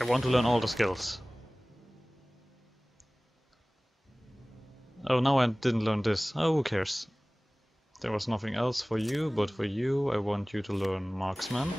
I want to learn all the skills. Oh, now I didn't learn this. Oh, who cares? There was nothing else for you, but for you I want you to learn Marksman.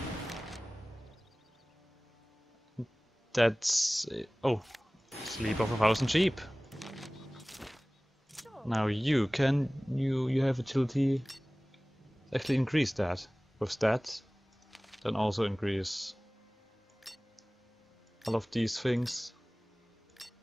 That's... oh, Sleep of a Thousand Sheep. Now you, can you, you have agility? Actually increase that with stats. Then also increase all of these things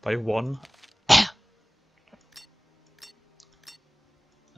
by one.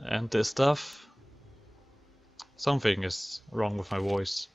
and this stuff. Something is wrong with my voice.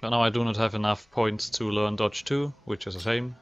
But now I do not have enough points to learn dodge 2, which is a shame.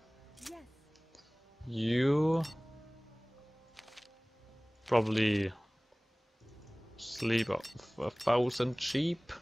You probably sleep of a thousand sheep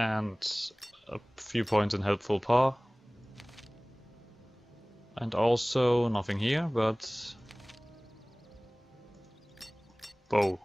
and a few points in helpful par. And also nothing here, but bow.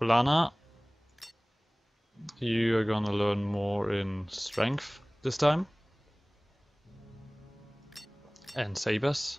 Lana, you are gonna learn more in strength this time. And sabers.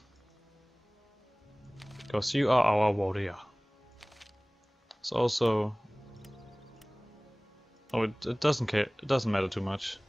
Because you are our warrior. It's also Oh, it, it doesn't care. It doesn't matter too much.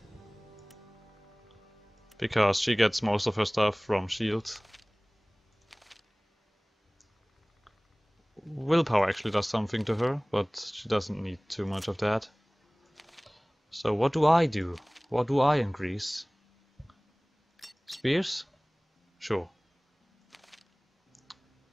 Because she gets most of her stuff from shields. Willpower actually does something to her, but she doesn't need too much of that. So what do I do? What do I increase? Spears? Sure.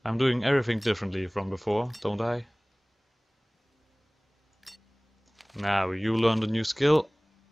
I'm doing everything differently from before, don't I? Now you learned a new skill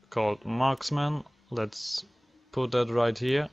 called Marksman. Let's put that right here.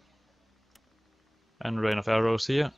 And Rain of Arrows here.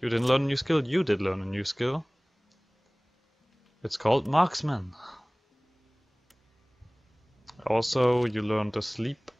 You didn't learn a new skill, you did learn a new skill. It's called Marksman. Also, you learned to sleep.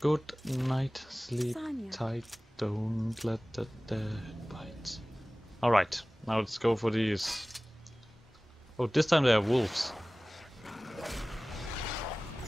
Good night, sleep tight, don't let the dead bite. Alright, now let's go for these Oh, this time they are wolves.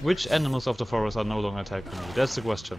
Which animals of the forest are no longer attacking me? That's the question.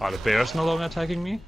Are the bears no longer attacking me?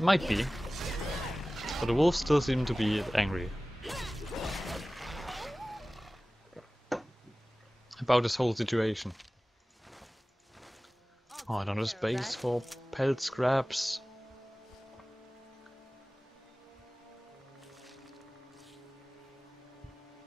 Might be. But the wolves still seem to be angry. About this whole situation. Oh, I don't have space for pelt scraps.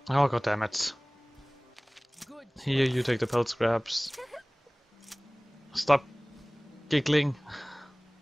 Oh god damn it. Here you take the pelt scraps. Stop giggling.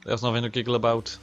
There's nothing to giggle about.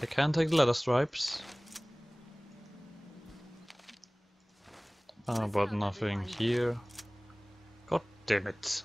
I can take the leather stripes. Uh, but nothing here. God damn it.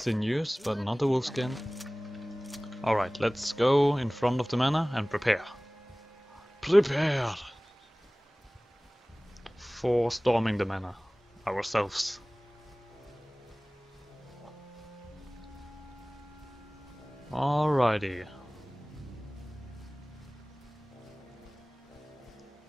Sinews, but not the wolfskin. Alright, let's go in front of the manor and prepare. Prepare! For storming the manor ourselves. Alrighty.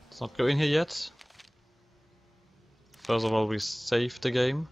Let's not go in here yet. First of all, we save the game.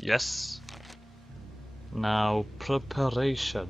Yes. Now, preparation.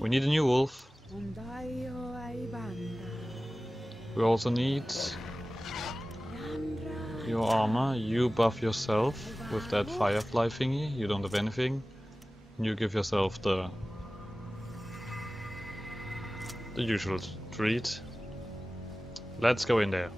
We need a new wolf. We also need your armor. You buff yourself with that firefly thingy. You don't have anything. You give yourself the the usual treat. Let's go in there.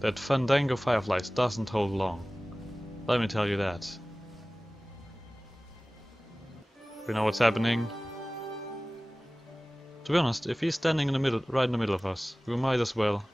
That Fandango Fireflies doesn't hold long. Let me tell you that. We know what's happening. To be honest, if he's standing in the middle, right in the middle of us, we might as well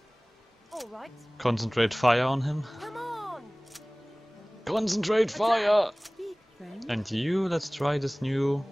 concentrate fire on him. On. Concentrate fire! And you, let's try this new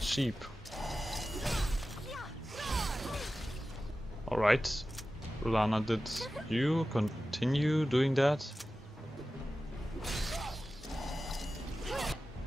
sheep. Alright. Lana, did you continue doing that?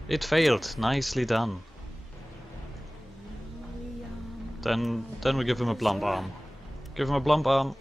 It failed. Nicely done. Then, then we give him a blump arm. Give him a blump arm.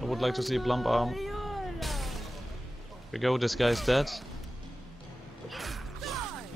I would like to see a blump arm. we go, this guy's dead.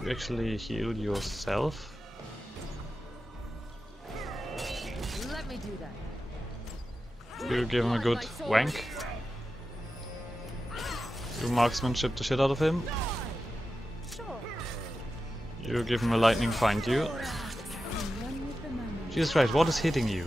You actually heal yourself. Let me do that. You give him a good wank. You marksmanship the shit out of him. You give him a lightning find you. Jesus Christ, what is hitting you?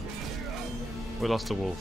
We lost the wolf.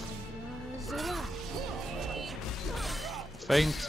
Faint.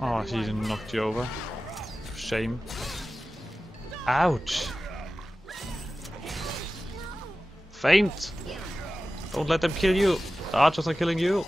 Oh, he knocked you over. Shame. Ouch! Faint! Don't let them kill you! The archers are killing you!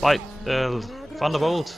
Fight! Uh, Thunderbolt!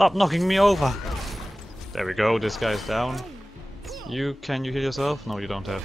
Stop knocking me over! There we go, this guy's down. You, can you heal yourself? No, you don't have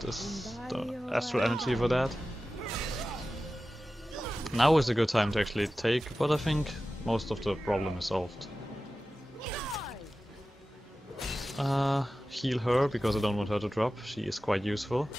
this the astral energy for that. Now is a good time to actually take, but I think most of the problem is solved. Uh, heal her, because I don't want her to drop. She is quite useful.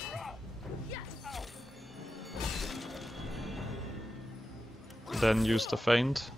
Then use the feint.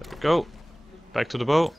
There we go. Back to the bow.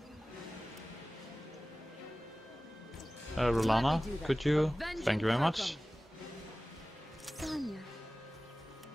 Uh, Rhulana, could you? Thank you very much.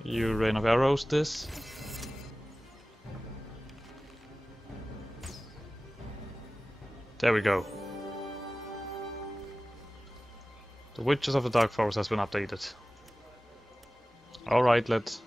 You rain of arrows this. There we go. The Witches of the Dark Forest has been updated. Alright, let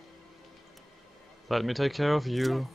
let me take care of you.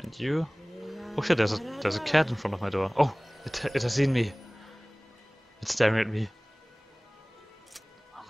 And you. Oh shit, there's a there's a cat in front of my door. Oh, it, it has seen me. It's staring at me.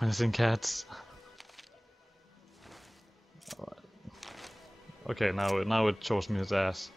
I'm missing cats. Okay, now it now it shows me his ass.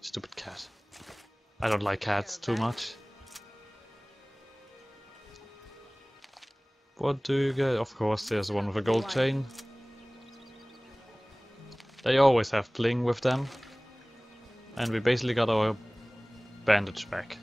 Stupid cat. I don't like cats too much. What do you get? Of course, there's one with a gold chain. They always have bling with them. And we basically got our bandage back.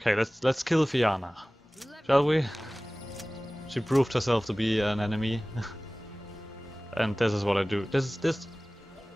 Okay, let's let's kill Fiana. Shall we? She proved herself to be an enemy. and this is what I do. This is this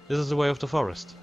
this is the way of the forest.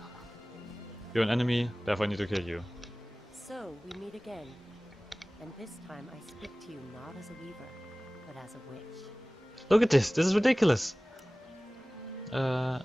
You're an enemy, therefore I need to kill you. So we meet again. And this time I speak to you not as a weaver, but as a witch. Look at this, this is ridiculous! Uh,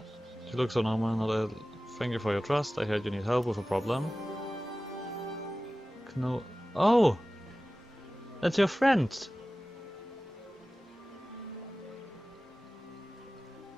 you look so normal, not a... Thank you for your trust, I heard you need help with a problem. No. Oh! That's your friend!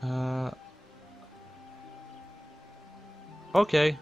Uh... Okay.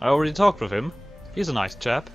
I already talked with him. He's a nice chap.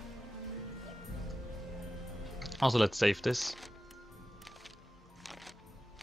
Also, let's save this.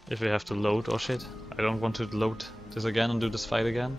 If we have to load or shit. I don't want to load this again and do this fight again.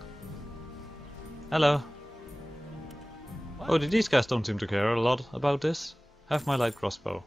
Hello. Oh, these guys don't seem to care a lot about this. Have my light crossbow.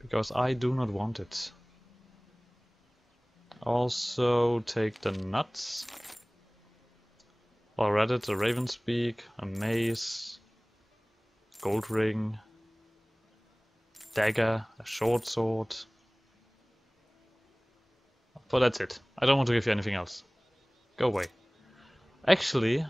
Because I do not want it. Also take the nuts. Or Reddit, a Raven Speak, a mace, gold ring, dagger, a short sword. But that's it. I don't want to give you anything else. Go away. Actually,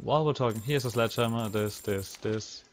while we're talking, here's a sledgehammer, this, this, this,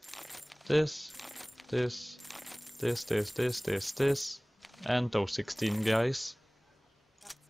this, this, this, this, this, this, this, and those 16 guys.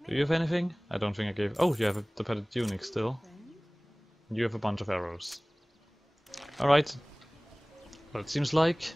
Do you have anything? I don't think I gave... Oh, you have a, the padded tunic still. You have a bunch of arrows. Alright. Well, it seems like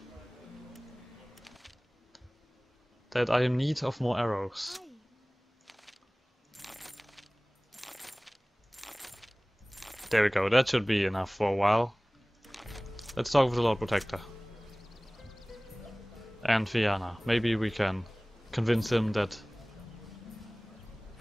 that I am need of more arrows. There we go, that should be enough for a while. Let's talk with the Lord Protector. And Fiana. Maybe we can convince him that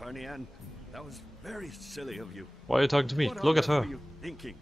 Arnian. That was very silly of you. Why are you talking to me? What Look at her. thinking?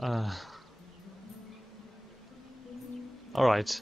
Uh. Alright.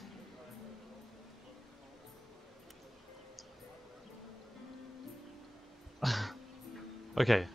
okay.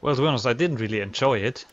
Well, to be honest, I didn't really enjoy it.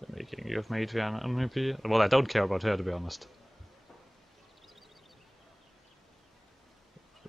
The making you have made Vienna MVP. Well, I don't care about her, to be honest.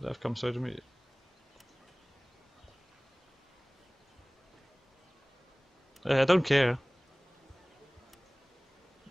That comes straight to me. Uh, I don't care.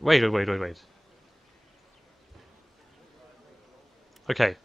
Wait, wait, wait, wait, wait. Okay.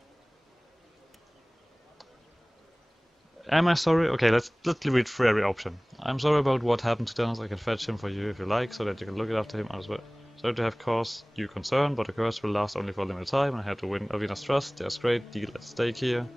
Am I sorry? Okay, let's let's read through every option. I'm sorry about what happened to Dennis. I can fetch him for you if you like, so that you can look after him as well. Sorry to have caused you concern, but the curse will last only for a limited time, and I had to win Alvina's trust. That's great. Deal at stake here.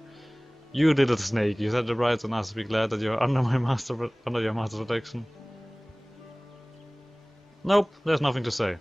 You little snake. You said the rights, and I should be glad that you're under my master, under your master's protection. Nope, there's nothing to say.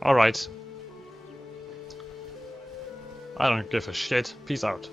Alright. I don't give a shit. Peace out.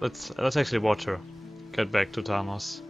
Let's let's actually watch her get back to Thanos.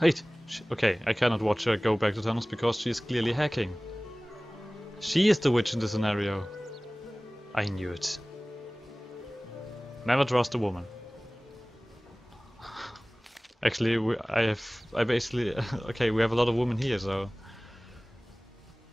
Wait. sh- Okay, I cannot watch her go back to Thanos because she is clearly hacking. She is the witch in this scenario. I knew it. Never trust a woman. Actually, we, I have, I basically, okay, we have a lot of women here, so...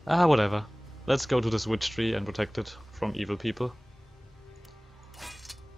Ah, whatever. Let's go to this witch tree and protect it from evil people.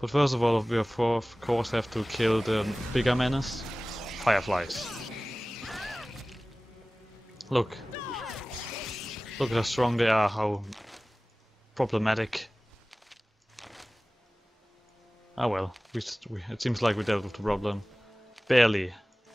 But first of all, we of course have to kill the bigger menace. Fireflies. Look. Look how strong they are, how problematic. Ah well, we, we, it seems like we dealt with the problem. Barely.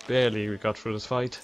Barely we got through this fight.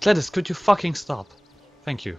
Gladys, could you fucking stop? Thank you.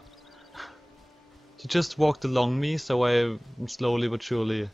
You just walked along me, so I slowly but surely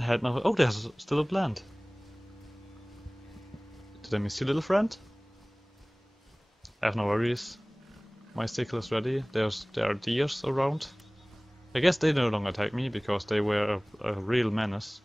had no. Oh, there's still a plant. Did I miss you, little friend? I have no worries. My sickle is ready. There's there are deers around. I guess they no longer attack me because they were a, a real menace.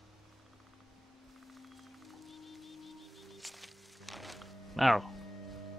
Now,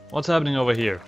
what's happening over here?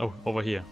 Oh, over here.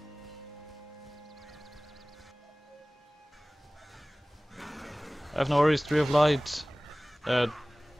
I have no worries, Tree of Light. Uh,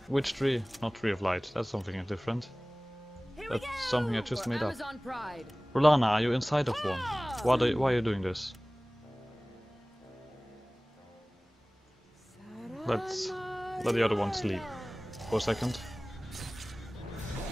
which tree? Not Tree of Light, that's something different. That's something I just made up. Rhulana, are you inside of one? Why, do, why are you doing this? Let's let the other one sleep for a second.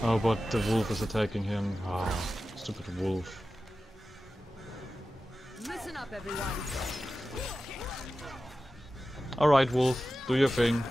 Oh, but the wolf is attacking him. Ah, stupid wolf. Listen up, everyone. Alright, wolf, do your thing.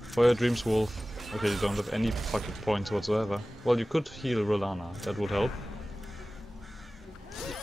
For your dreams, wolf. Okay, you don't have any fucking points whatsoever. Well, you could heal Rhulana, that would help.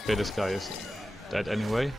Okay, this guy is dead anyway.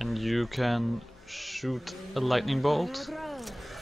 And you can shoot a lightning bolt.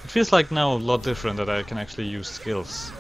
It feels like now a lot different that I can actually use skills.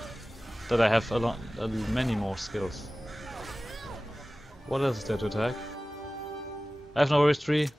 That I have a lot, uh, many more skills. What else is there to attack? I have no worries tree.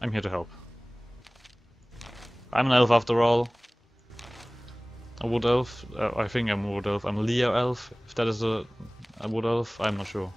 I'm here to help. I'm an elf after all. A wood elf? Uh, I think I'm a wood elf. I'm a Leo elf. If that is a, a wood elf, I'm not sure.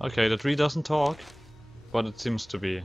Okay, the tree doesn't talk, but it seems to be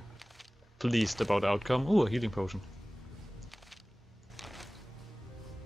pleased about the outcome. Ooh, a healing potion.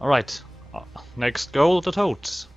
Alright, uh, next goal, the toads.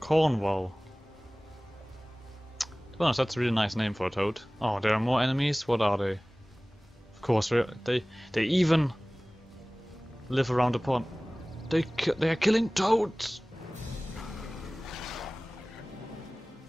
Cornwall. To be honest, that's a really nice name for a toad. Oh, there are more enemies? What are they? Of course, they they even live around the pond. They they are killing toads.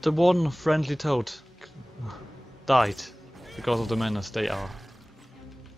The one friendly toad died. Because of the menace they are.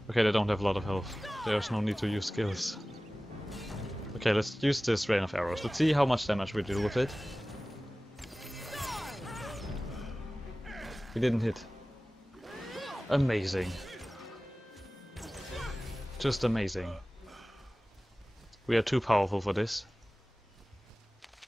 Okay, they don't have a lot of health. There's no need to use skills. Okay, let's use this rain of arrows. Let's see how much damage we do with it. We didn't hit. Amazing. Just amazing. We are too powerful for this.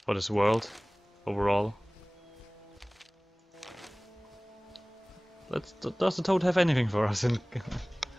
For this world, overall. Let's, does the toad have anything for us? In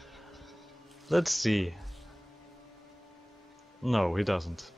Let's see. No, he doesn't.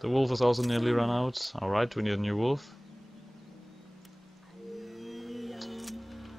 The wolf is also nearly run out. Alright, we need a new wolf.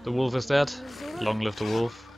The wolf is dead. Long live the wolf.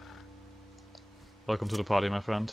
Welcome to the party, my friend.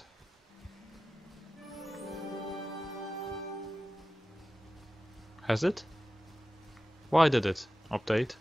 Has it? Why did it? Update.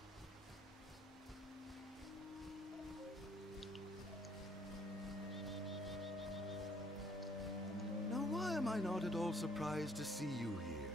Now why am I not at all surprised to see you here?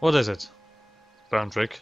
What is it? Berntrick.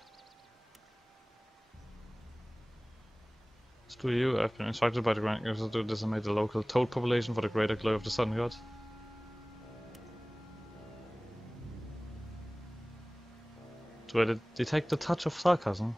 To you, uh, I've been instructed by the Grand Master to decimate the local toad population for the greater glory of the Sun God. Do I de detect the touch of sarcasm?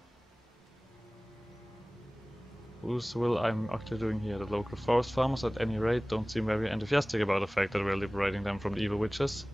Whose will I'm actually doing here? The local forest farmers at any rate don't seem very enthusiastic about the fact that we're liberating them from the evil witches.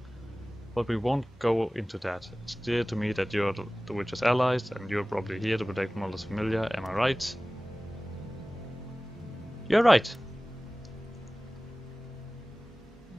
But we won't go into that. It's clear to me that you're the, the witches' allies and you're probably here to protect Mulder's familiar, am I right? You're right.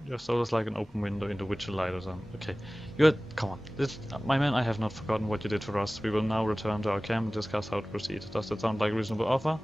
Your soul is like an open window into witcher light or something. Okay, you're come on. This, my man, I have not forgotten what you did for us. We will now return to our camp and discuss how to proceed. Does that sound like a reasonable offer?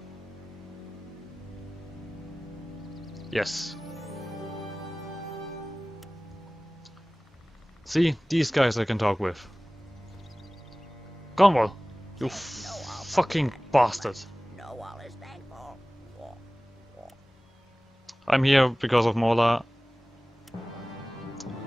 Yes. See, these guys I can talk with. Gunwall, you fucking bastard. I'm here because of Mola.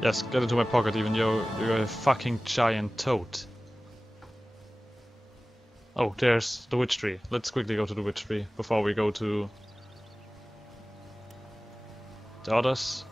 Yes, get into my pocket even though you're a fucking giant toad. Oh, there's the witch tree. Let's quickly go to the witch tree before we go to the others.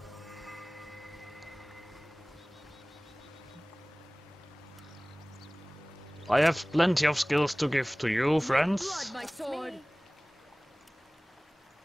I have plenty of skills to give to you, friends. Blood, my sword.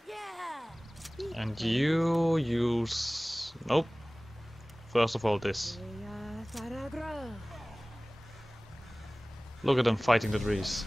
Yeah. And you use... Nope. First of all this. Look at them fighting the trees.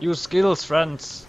Use skills, friends!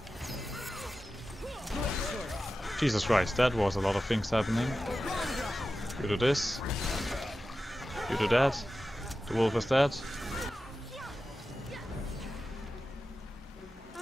Jesus Christ, that was a lot of things happening. You do this. You do that. The wolf is dead.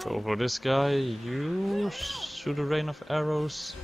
Go for this guy. You shoot a rain of arrows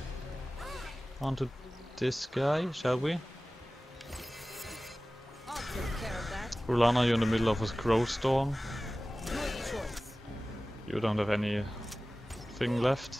onto this guy, shall we? Rhulana, you're in the middle of a crow storm. You don't have any thing left.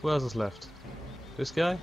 Who else is left? This guy?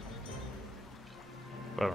Where?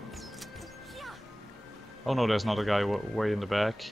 Oh no, there's another guy way in the back.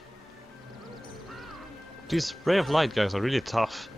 These Ray of Light guys are really tough.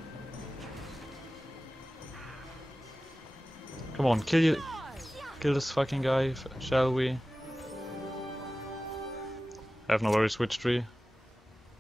Come on, kill you, kill this fucking guy, shall we? Have no worries, Witch Tree.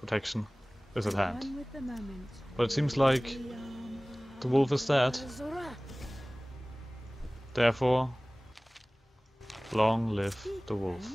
Protection is at hand. But it seems like the wolf is dead. Therefore, long live the wolf.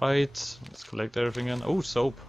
Right, let's collect everything again. Oh, soap.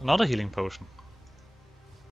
Another healing potion.